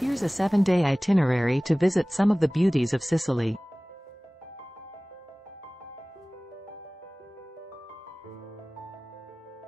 Here's a seven-day itinerary to visit some of the beauties of Sicily.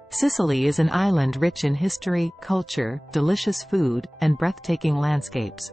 Sicily is an island rich in history, culture, delicious food, and breathtaking landscapes.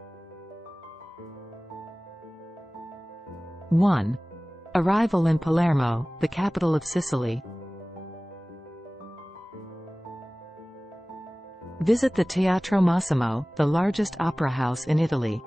1. Arrival in Palermo, the capital of Sicily. Visit the Teatro Massimo, the largest opera house in Italy.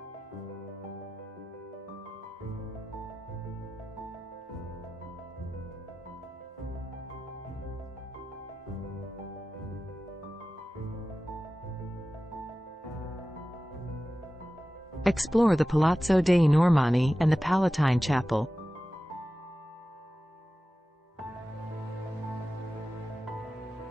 Explore the Palazzo dei Normanni and the Palatine Chapel.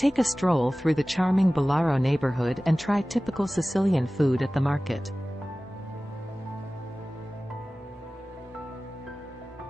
Take a stroll through the charming Ballarò neighborhood and try typical Sicilian food at the market.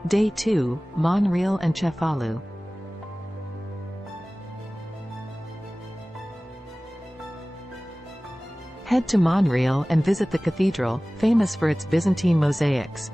Day 2, Monreale and Cefalù. Head to Monreale and visit the cathedral, famous for its Byzantine mosaics.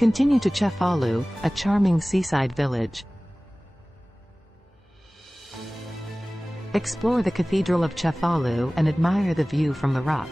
Continue to Cefalù, a charming seaside village. Explore the Cathedral of Cefalù and admire the view from the rock.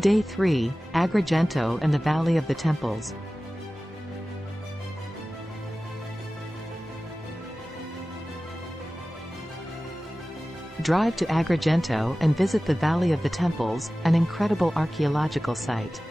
Day 3, Agrigento and the Valley of the Temples. Drive to Agrigento and visit the Valley of the Temples, an incredible archaeological site.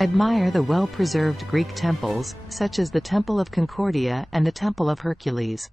Admire the well-preserved Greek temples, such as the Temple of Concordia and the Temple of Hercules.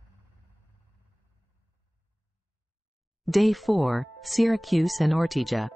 Day 4, Syracuse and Ortigia.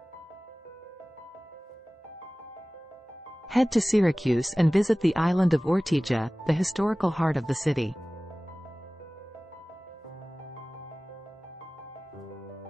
Head to Syracuse and visit the island of Ortigia, the historical heart of the city.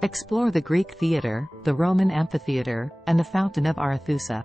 Explore the Greek theater, the Roman amphitheater, and the Fountain of Arethusa.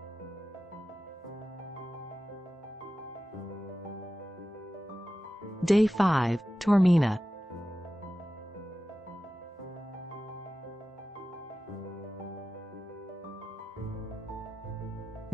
Day 5, Taormina.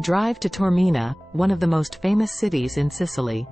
Drive to Taormina, one of the most famous cities in Sicily.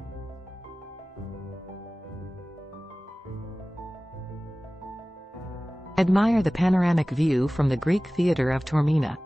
Admire the panoramic view from the Greek theater of Taormina.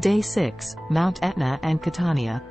Day 6, Mount Etna and Catania.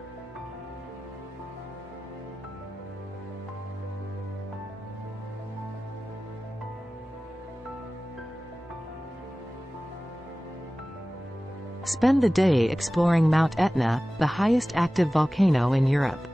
Spend the day exploring Mount Etna, the highest active volcano in Europe.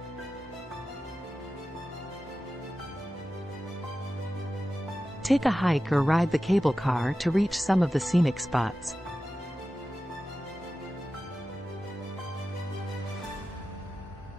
Take a hike or ride the cable car to reach some of the scenic spots.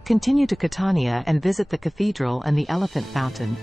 Continue to Catania and visit the cathedral and the elephant fountain.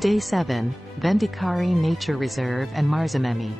Day 7, Vendicari Nature Reserve and Marzamemi.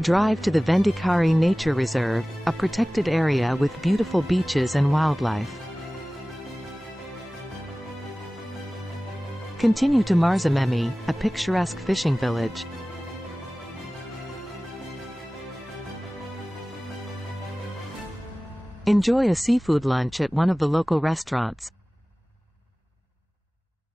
Drive to the Vendicari Nature Reserve, a protected area with beautiful beaches and wildlife. Continue to Marzamemi, a picturesque fishing village. Enjoy a seafood lunch at one of the local restaurants.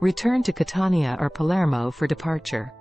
Return to Catania or Palermo for departure.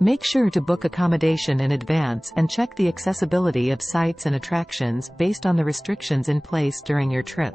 Make sure to book accommodation in advance and check the accessibility of sites and attractions based on the restrictions in place during your trip.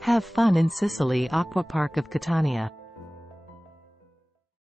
Have fun in Sicily Aqua Park of Catania.